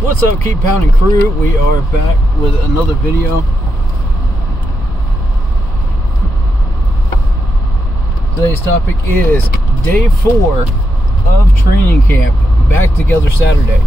What's up, Keep Pounding crew? We are back with another video. Today's topic is day four of training camp. Back together Saturday.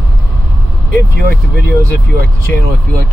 If you like the videos, if you like the channel, if you like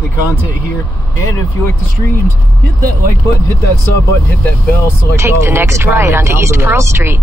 the content here, and if you like the streams, hit that like button, hit that sub button, hit that bell. Select Take the next right onto East below. Pearl Street.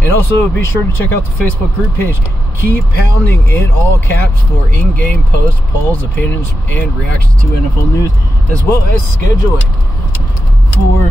And also be sure to check out the Facebook group page. Keep pounding in all caps for in-game posts, polls, opinions, and reactions to NFL news, as well as scheduling for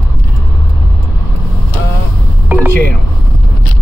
uh, the channel.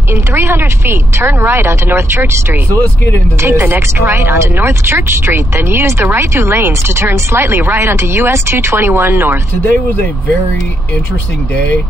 In 300 feet, turn right onto North Church Street. So let's get into Take this. the next right Uh, onto North Church Street, then use the right two lanes to turn slightly right onto US 221 North. Today was a very interesting day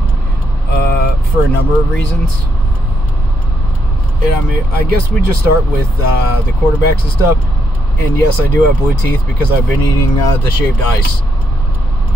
uh, for a number of reasons. And I mean, I guess we just start with uh, the quarterbacks and stuff. And yes, I do have blue teeth because I've been eating uh, the shaved ice.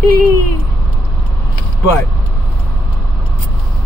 but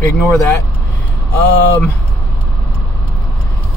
ignore that. Um,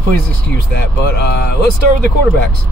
please excuse that. But uh, let's start with the quarterbacks.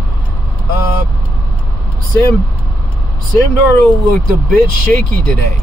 Uh, Sam Sam Darnold looked a bit shaky today.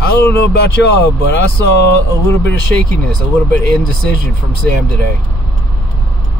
I don't know about y'all, but I saw a little bit of shakiness, a little bit of indecision from Sam today.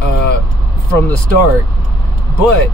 Uh, from the start, but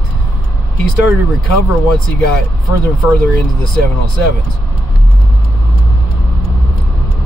he started to recover once he got further and further into the seven on sevens.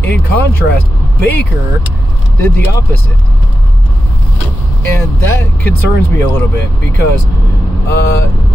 In contrast, Baker did the opposite, and that concerns me a little bit because. Uh,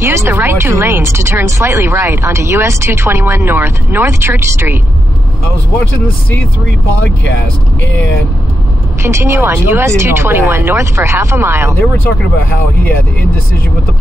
Use the right two lanes to turn slightly right onto US 221 North, North Church Street. I was watching the C3 podcast and Continue I on US in on 221. North for half a and mile. they were talking about how he had the indecision with the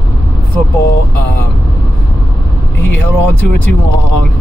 football. Um, he held on to it too long.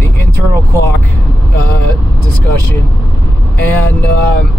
The internal clock uh, discussion, and um,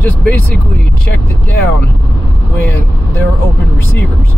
just basically checked it down when there were open receivers.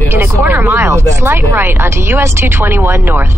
In a quarter mile, slight today. right onto US 221 North.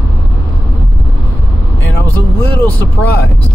and I was a little surprised.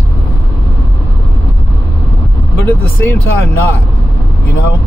But at the same time, not, you know?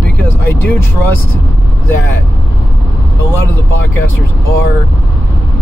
Because I do trust that a lot of the podcasters are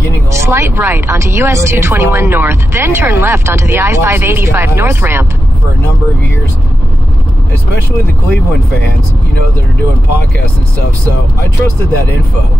getting Slight right onto US 221 North, then turn left onto the these I-585 North ramp. For a number of years, especially the Cleveland fans, you know, that are doing podcasts and stuff. So I trusted that info.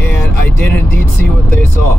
And I did indeed see what they saw.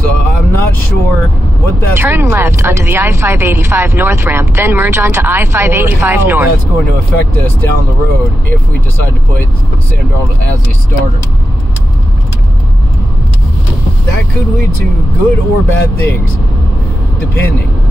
So I'm not sure what that's Turn left onto the I-585 North ramp, then merge onto I-585 North. That's going to affect us down the road if we decide to put Sam Darnold as a starter. That could lead to good or bad things, depending.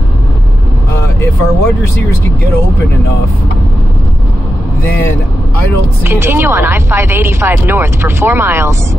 Uh, if our wide receivers can get open enough, then I don't see. Continue on I-585 North for 4 miles.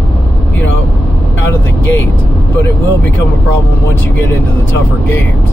you know, out of the gate. But it will become a problem once you get into the tougher games.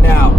Now,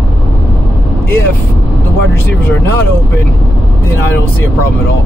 if the wide receivers are not open, then I don't see a problem at all.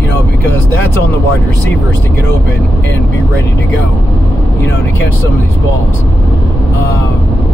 You know, because that's on the wide receivers to get open and be ready to go. You know, to catch some of these balls. Um,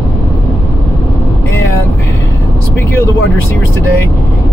and speaking of the wide receivers today,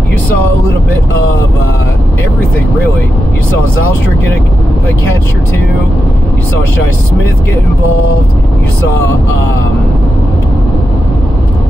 you saw a little bit of uh, everything, really. You saw Zylstra get a, a catch or two. You saw Shi Smith get involved. You saw um,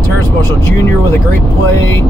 Terrence Marshall Jr. with a great play.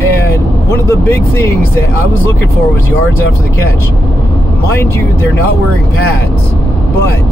And one of the big things that I was looking for was yards after the catch. Mind you, they're not wearing pads, but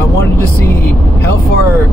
I wanted to see how far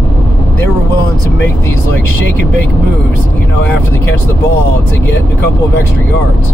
they were willing to make these like shake and bake moves, you know, after they catch the ball to get a couple of extra yards.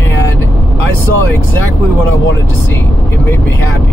And I saw exactly what I wanted to see. It made me happy.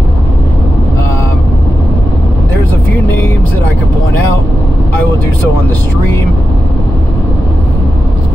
Um, there's a few names that I could point out. I will do so on the stream.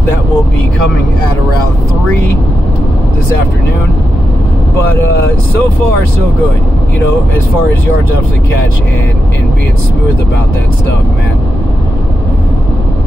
That will be coming at around 3 this afternoon. But uh, so far, so good. You know, as far as yards after the catch and, and being smooth about that stuff, man.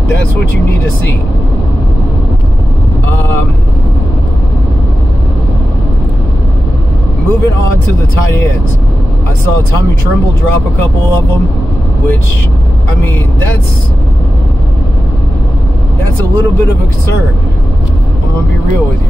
That's what you need to see. Um, moving on to the tight ends. I saw Tommy Tremble drop a couple of them, which, I mean, that's that's a little bit of a concern. I'm gonna be real with you,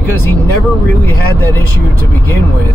because he never really had that issue to begin with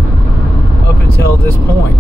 up until this point.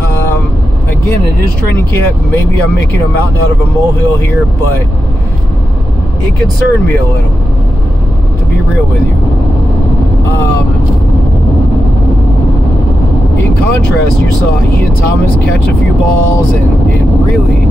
Um, again, it is training camp. Maybe I'm making a mountain out of a molehill here, but it concerned me a little, to be real with you. Um, in contrast, you saw Ian Thomas catch a few balls and, and really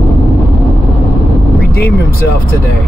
redeem himself today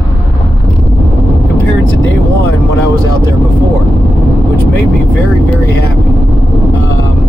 compared to day one when I was out there before, which made me very, very happy. Um,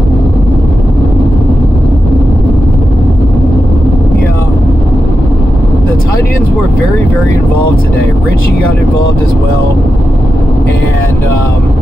yeah, the tight ends were very, very involved today. Richie got involved as well, and um,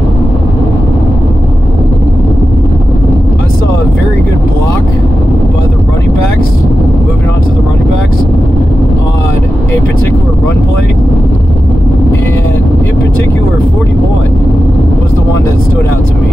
I saw a very good block by the running backs. Moving on to the running backs on a particular run play, and in particular, 41 was the one that stood out to me,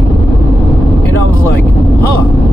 and I was like, huh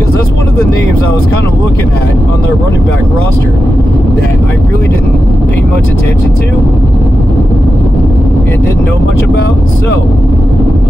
because that's one of the names I was kind of looking at on their running back roster that I really didn't pay much attention to and didn't know much about. So,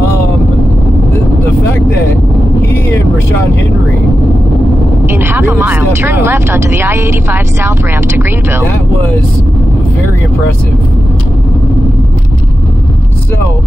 um, the, the fact that he and Rashawn Henry In half a mile, turn up. left onto the I 85 South ramp to Greenville. that was very impressive. So,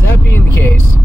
that being the case,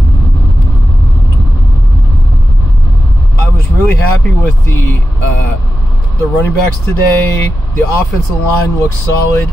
I was really happy with the uh, the running backs today. The offensive line looks solid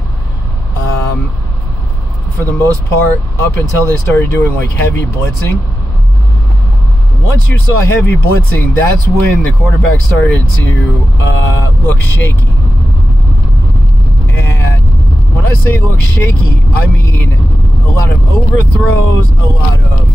um, for the most part, up until they started doing like heavy blitzing. Once you saw heavy blitzing, that's when the quarterback started to uh, look shaky. When I say look shaky, I mean a lot of overthrows, a lot of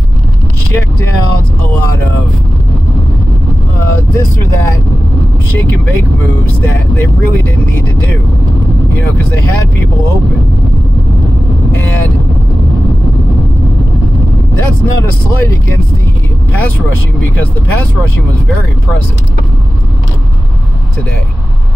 checkdowns, a lot of uh, this or that shake and bake moves that they really didn't need to do, you know, because they had people open. And that's not a slight against the pass rushing because the pass rushing was very impressive today.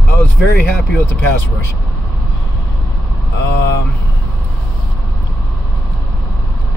I was very happy with the pass rushing. Um,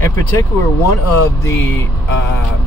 in particular, one of the uh,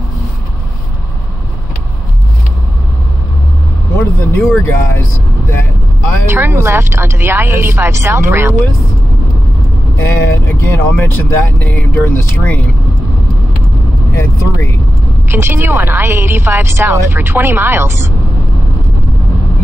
one of the newer guys that I Turn left onto the I as 85 South ramp. With. And again, I'll mention that name during the stream. At three, Continue on I 85 South What? for 20 miles.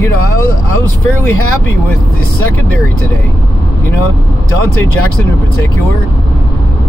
you know, I, I was fairly happy with the secondary today. You know, Donte Jackson in particular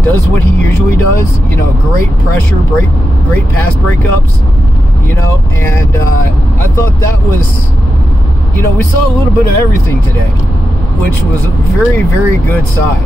does what he usually does. You know, great pressure, break, great pass breakups. You know, and uh, I thought that was, you know, we saw a little bit of everything today, which was a very very good sign.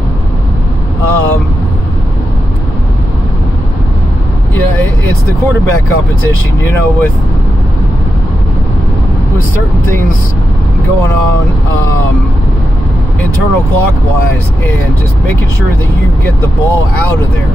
Um, yeah, it's the quarterback competition. You know, with with certain things going on um, internal clockwise and just making sure that you get the ball out of there.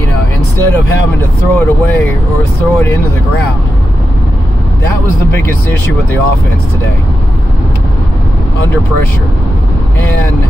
You know, instead of having to throw it away or throw it into the ground. That was the biggest issue with the offense today. Under pressure. And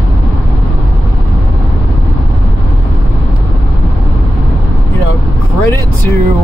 you know, credit to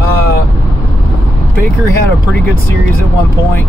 uh, Baker had a pretty good series at one point,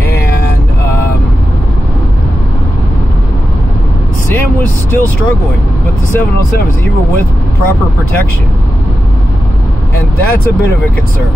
and um, Sam was still struggling with the 707s, even with proper protection, and that's a bit of a concern.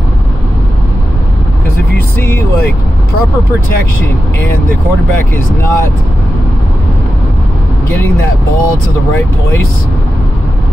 Because if you see like proper protection and the quarterback is not getting that ball to the right place,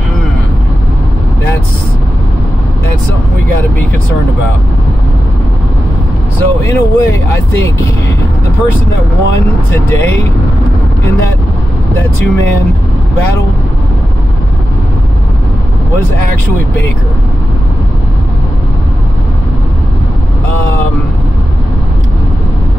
mm, that's that's something we got to be concerned about. So in a way, I think the person that won today in that that two man battle was actually Baker. Um,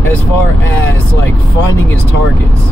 as far as like finding his targets,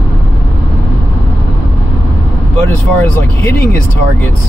but as far as like hitting his targets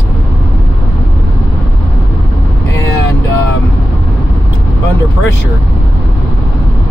and um, under pressure,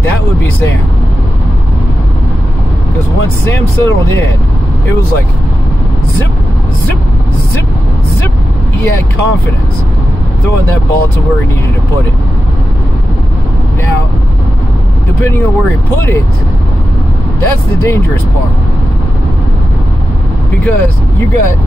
that would be Sam. Because once Sam settled in, it was like zip, zip, zip, zip. He had confidence throwing that ball to where he needed to put it. Now, depending on where he put it, that's the dangerous part. Because you got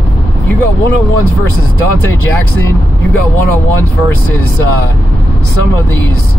you got one-on-ones versus Donte Jackson. You got one-on-ones versus uh, some of these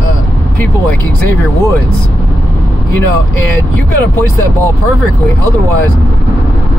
uh, people like Xavier Woods. You know, and you got to place that ball perfectly. Otherwise,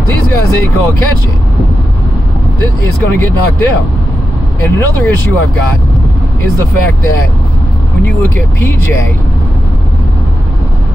these guys ain't gonna catch it. It's gonna get knocked down. And another issue I've got is the fact that when you look at PJ,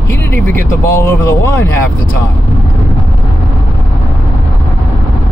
he didn't even get the ball over the line half the time.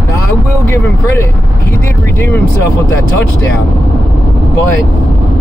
Now, I will give him credit. He did redeem himself with that touchdown. But,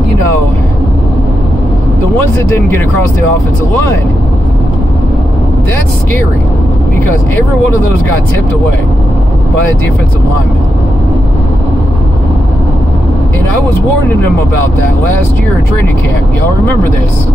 you know, the ones that didn't get across the offensive line, that's scary because every one of those got tipped away by a defensive lineman. And I was warning them about that last year in training camp. Y'all remember this?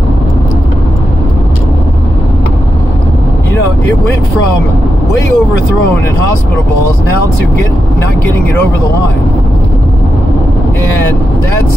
You know, it went from way overthrown in hospital balls now to get not getting it over the line. And that's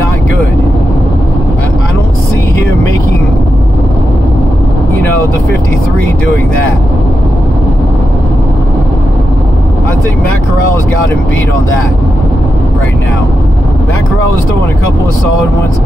not good. I, I don't see him making, you know, the 53 doing that. I think Matt Corral has got him beat on that right now. Matt Corral is throwing a couple of solid ones,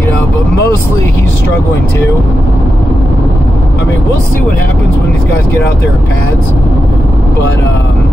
you know, but mostly he's struggling too. I mean, we'll see what happens when these guys get out there at pads, but um,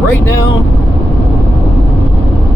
right now,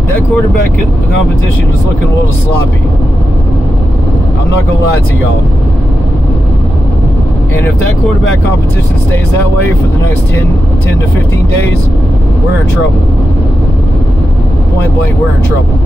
that quarterback competition is looking a little sloppy. I'm not gonna lie to y'all. And if that quarterback competition stays that way for the next 10, 10 to 15 days, we're in trouble. Point blank, we're in trouble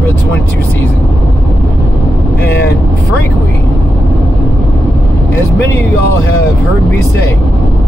for the 22 season. And frankly, as many of y'all have heard me say,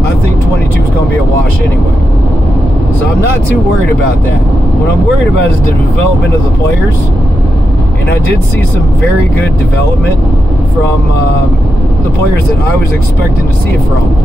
I think 22 is going to be a wash anyway. So I'm not too worried about that. What I'm worried about is the development of the players. And I did see some very good development from um, the players that I was expecting to see it from.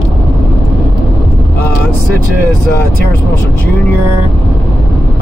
Uh, such as uh, Terrence Marshall Jr.,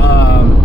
um,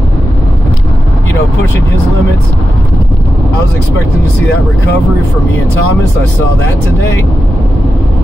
you know, pushing his limits. I was expecting to see that recovery from Ian Thomas. I saw that today.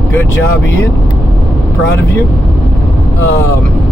Good job, Ian. Proud of you. Um,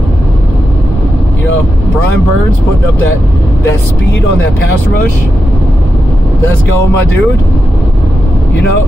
you know, Brian Burns putting up that that speed on that pass rush. Let's go, my dude. You know,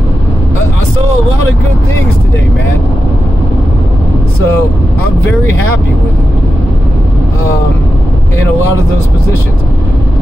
I, saw a lot of good things today, man. So I'm very happy with it. Um, in a lot of those positions.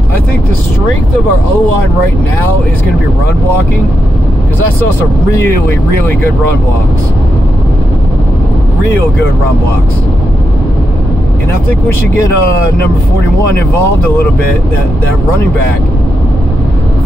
I think the strength of our O line right now is going to be run blocking because I saw some really, really good run blocks. Real good run blocks. And I think we should get uh, number 41 involved a little bit, that, that running back,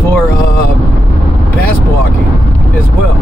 for uh, pass blocking as well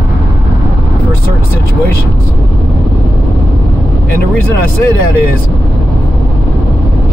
for certain situations. And the reason I say that is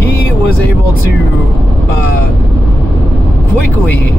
he was able to uh, quickly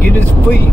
get his feet,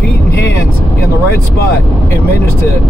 feet and hands in the right spot and managed to,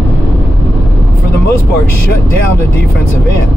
for the most part, shut down the defensive end.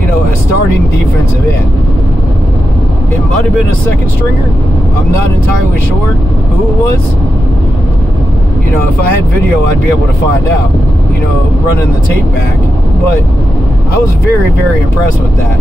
You know, a starting defensive end. It might have been a second stringer. I'm not entirely sure who it was. You know, if I had video, I'd be able to find out, you know, running the tape back. But I was very, very impressed with that.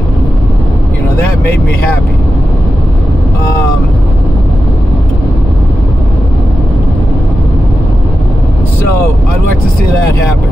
You know, that made me happy. Um, so I'd like to see that happen.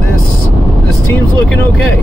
This this team's looking okay,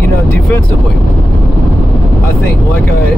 you know, defensively. I think, like I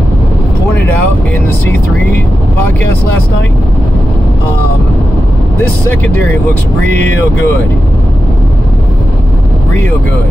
pointed out in the C3 podcast last night, um, this secondary looks real good. Real good.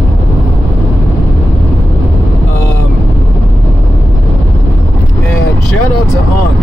Um, and shout out to Unk,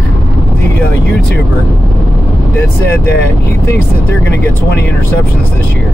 the uh, YouTuber, that said that he thinks that they're going to get 20 interceptions this year.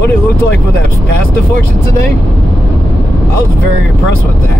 What it looked like with that pass deflection today, I was very impressed with that.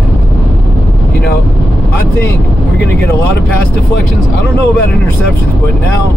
You know, I think we're going to get a lot of pass deflections. I don't know about interceptions, but now,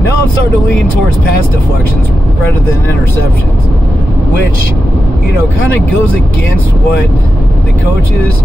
now I'm starting to lean towards pass deflections rather than interceptions, which you know kind of goes against what the coaches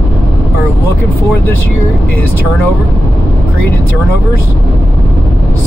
are looking for this year is turnover, created turnovers.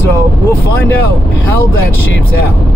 So we'll find out how that shapes out.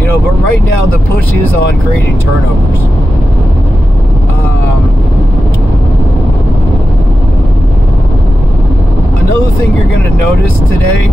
You know, but right now the push is on creating turnovers. Um, another thing you're going to notice today,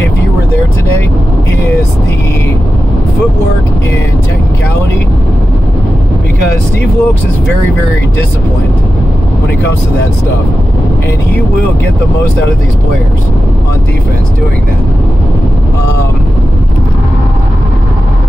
if you were there today, is the footwork and technicality. Because Steve Wilks is very, very disciplined when it comes to that stuff. And he will get the most out of these players on defense doing that. Um,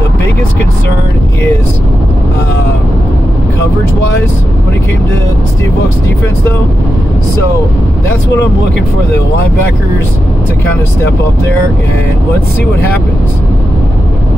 the biggest concern is uh, coverage wise when it came to Steve Wilks' defense, though. So that's what I'm looking for the linebackers to kind of step up there, and let's see what happens.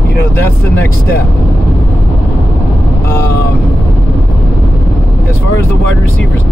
You know, that's the next step. Um, as far as the wide receivers,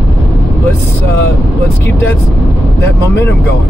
let's uh, let's keep that that momentum going.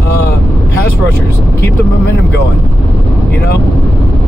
Uh, pass rushers, keep the momentum going. You know,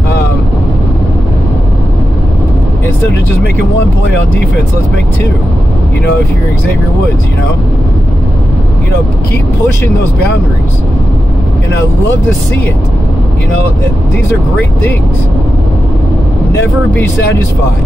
um, instead of just making one play on defense, let's make two. You know, if you're Xavier Woods, you know, you know, keep pushing those boundaries, and I love to see it. You know, these are great things. Never be satisfied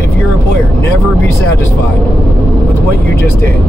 if you're a player. Never be satisfied with what you just did.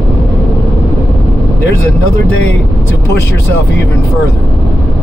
There's another day to push yourself even further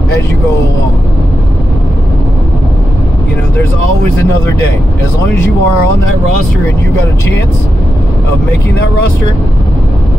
as you go along. You know, there's always another day. As long as you are on that roster and you got a chance of making that roster,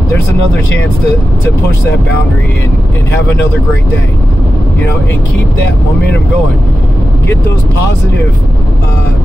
there's another chance to, to push that boundary and, and have another great day. You know, and keep that momentum going. Get those positive uh,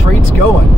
traits going.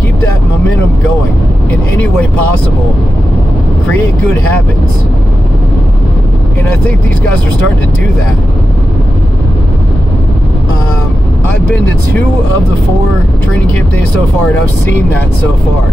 Keep that momentum going in any way possible. Create good habits. And I think these guys are starting to do that. Um, I've been to two of the four training camp days so far, and I've seen that so far.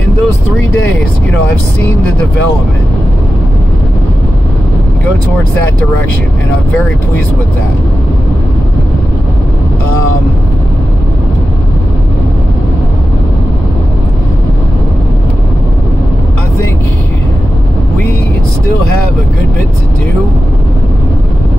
In those three days, you know, I've seen the development go towards that direction, and I'm very pleased with that. Um, I think we still have a good bit to do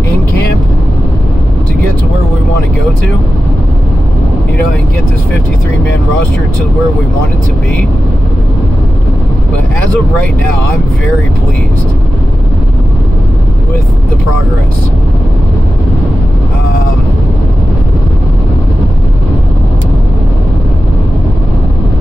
in camp to get to where we want to go to. You know, and get this 53 man roster to where we want it to be. But as of right now, I'm very pleased with the progress. Um,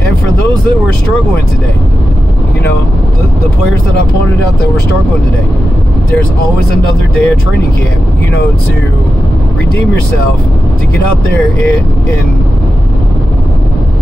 and for those that were struggling today, you know, the, the players that I pointed out that were struggling today, there's always another day of training camp, you know, to redeem yourself, to get out there and, and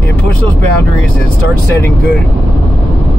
and push those boundaries and start setting good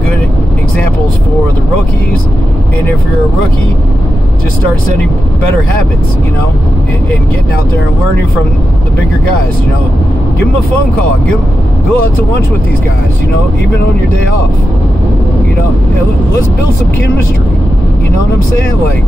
good examples for the rookies. And if you're a rookie, just start setting better habits, you know, and, and, getting out there and learning from the bigger guys, you know. Give them a phone call. Give go out to lunch with these guys, you know, even on your day off. You know, let's build some chemistry. You know what I'm saying? Like,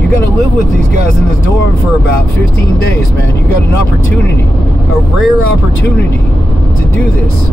you got to live with these guys in this dorm for about 15 days, man. You got an opportunity, a rare opportunity to do this.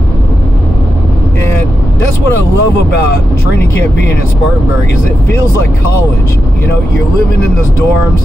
And that's what I love about training camp being in Spartanburg is it feels like college. You know, you're living in those dorms.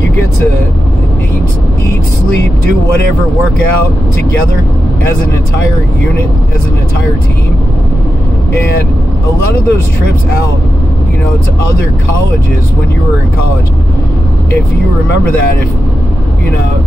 You get to eat, eat, sleep, do whatever, work out together as an entire unit, as an entire team. And a lot of those trips out, you know, to other colleges when you were in college, if you remember that, if, you know,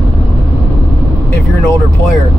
if you're an older player,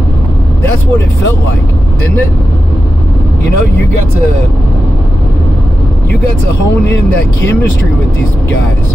that's what it felt like, didn't it? You know, you got to you got to hone in that chemistry with these guys.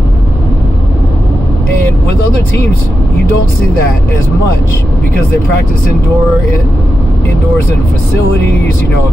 And with other teams, you don't see that as much because they practice indoor indoors in facilities, you know,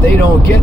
they don't get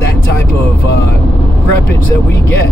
that type of uh, reppage that we get.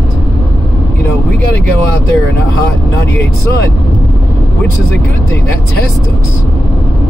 you know, we got to go out there in a hot 98 sun, which is a good thing. That tests us,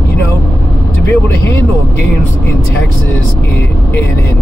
you know, to be able to handle games in Texas and in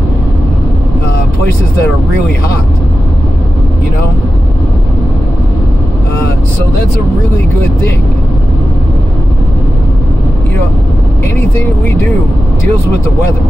uh, places that are really hot, you know. Uh, so that's a really good thing. You know, anything that we do deals with the weather.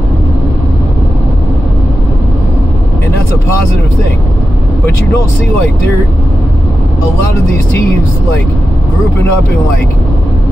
And that's a positive thing. But you don't see like there a lot of these teams like grouping up in like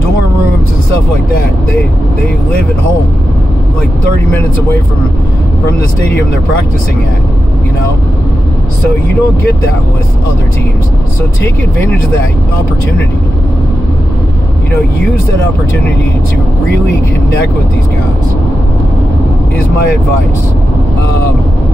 dorm rooms and stuff like that. They they live at home, like 30 minutes away from from the stadium they're practicing at. You know, so you don't get that with other teams. So take advantage of that opportunity. You know, use that opportunity to really connect with these guys. Is my advice. Um,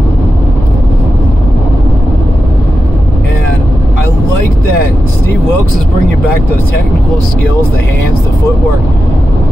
and I like that Steve Wilks is bringing back those technical skills, the hands, the footwork,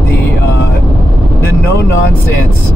the uh, the no nonsense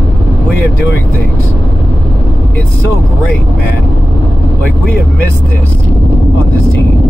way of doing things. It's so great, man. Like we have missed this on this team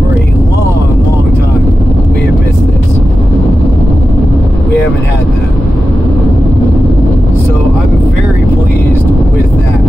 for a long, long time. We have missed this. We haven't had that. So I'm very pleased with that.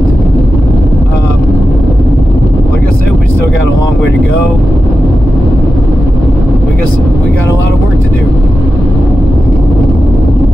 Um, like I said, we still got a long way to go. We guess we got a lot of work to do.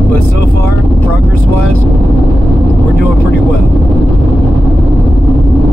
But so far, progress-wise, we're doing pretty well.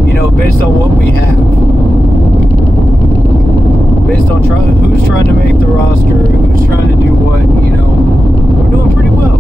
You know, based on what we have. On try, who's trying to make the roster, who's trying to do what, you know, we're doing pretty well.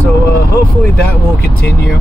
So uh, hopefully that will continue,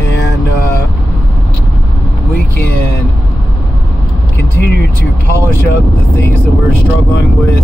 and uh, we can continue to polish up the things that we're struggling with,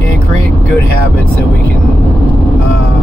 and create good habits that we can uh,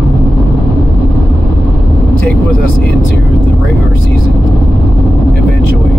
take with us into regular season eventually.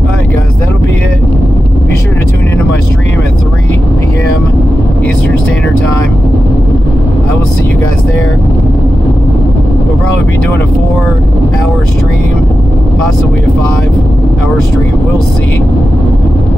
All right, guys, that'll be it. Be sure to tune into my stream at 3 p.m. Eastern Standard Time. I will see you guys there. We'll probably be doing a four hour stream, possibly a five hour stream. We'll see.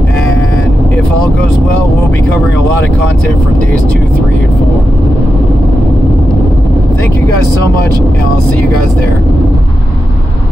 And if all goes well, we'll be covering a lot of content from days two, three, and four. Thank you guys so much, and I'll see you guys there.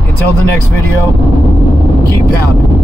Until the next video, keep pounding.